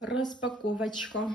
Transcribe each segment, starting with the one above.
Розпаковочка.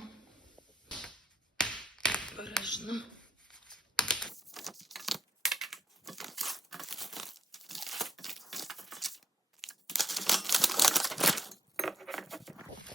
Бережно.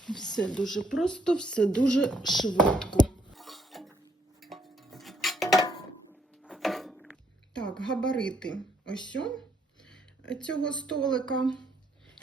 Все дуже просто, все дуже швидко. Так, габарити ось цього столика.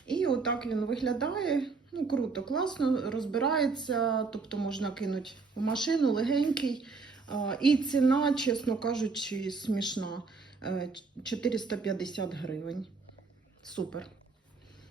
І отак він виглядає. Ну, круто, класно, розбирається, тобто можна кинути в машину легенький. І ціна, чесно кажучи, смішна. Е, 450 гривень. Супер.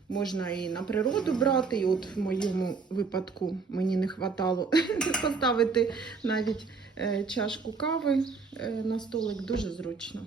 Можна і на природу брати, і от в моєму випадку мені не вистачало поставити навіть е, чашку кави е, на столик дуже зручно.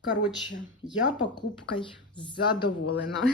Коротше, я покупкою задоволена.